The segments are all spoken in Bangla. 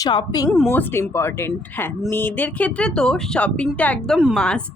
শপিং মোস্ট ইম্পর্টেন্ট হ্যাঁ মেয়েদের ক্ষেত্রে তো শপিংটা একদম must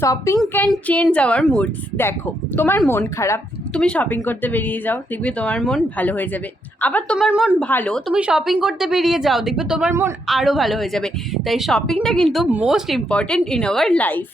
shopping can change our moods দেখো, তোমার মন খারাপ, তুমি শপিং করতে বেরিয়ে যাও, দেখবে তোমার মন ভালো হয়ে যাবে। আবার তোমার মন ভালো, তুমি শপিং করতে বেরিয়ে যাও, দেখবে তোমার মন আরও ভালো হয়ে যাবে। তাই শপিংটা কিন্তু most important in our life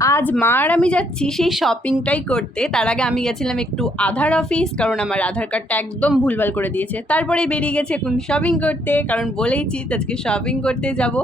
আজ মা আর আমি যাচ্ছি সেই শপিংটাই করতে। তার আগে আমি গেছিলাম একটু আধার অফিস কারণ আমার আধার কার্ডটা একদম ভুলভাল করে দিয়েছে। তারপরে বেরিয়ে গেছে এখন শপিং করতে, কারণ বলেইছি আজকে শপিং করতে যাব।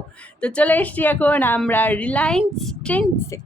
তো চলে এসেছি এখন আমরা রিলায়েন্স ট্রেন্ডসে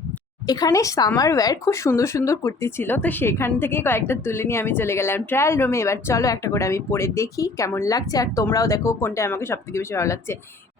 এখানে সামার ওয়্যার খুব সুন্দর সুন্দর কুর্তি ছিল, তো সেখান থেকে কয়েকটা তুলে নিয়ে আমি চলে গেলাম ট্রায়াল রুমে এবার চলো একটা করে আমি পরে দেখি কেমন লাগছে, আর তোমরাও দেখো কোনটা আমাকে সব থেকে বেশি ভালো লাগছে।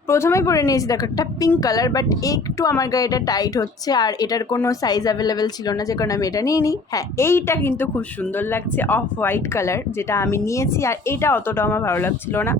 প্রথমে পরে নিয়েছি, দেখো, একটা পিঙ্ক কালার বাট একটু আমার গায়ে এটা টাইট হচ্ছে, আর এটার কোনো সাইজ অ্যাভেলেবেল ছিল না, যে কারণে আমি এটা নিয়ে নিই হ্যাঁ এইটা কিন্তু খুব সুন্দর লাগছে অফ হোয়াইট কালার যেটা আমি নিয়েছি, আর এইটা অতটা আমার ভালো লাগছিল না,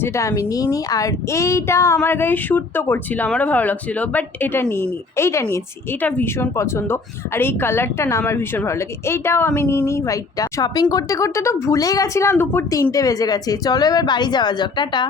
যেটা আমি নিই নি আর এইটা আমার গায়ে শ্যুট তো করছিল, আমারও ভালো লাগছিল বাট এটা নিই নি এইটা নিয়েছি এইটা ভীষণ পছন্দ, আর এই কালারটা না আমার ভীষণ ভালো লাগে, এইটাও আমি নিই নি হোয়াইটটা শপিং করতে করতে তো ভুলে গেছিলাম, দুপুর তিনটে বেজে গেছে, চলো এবার বাড়ি যাওয়া যাক, টাটা।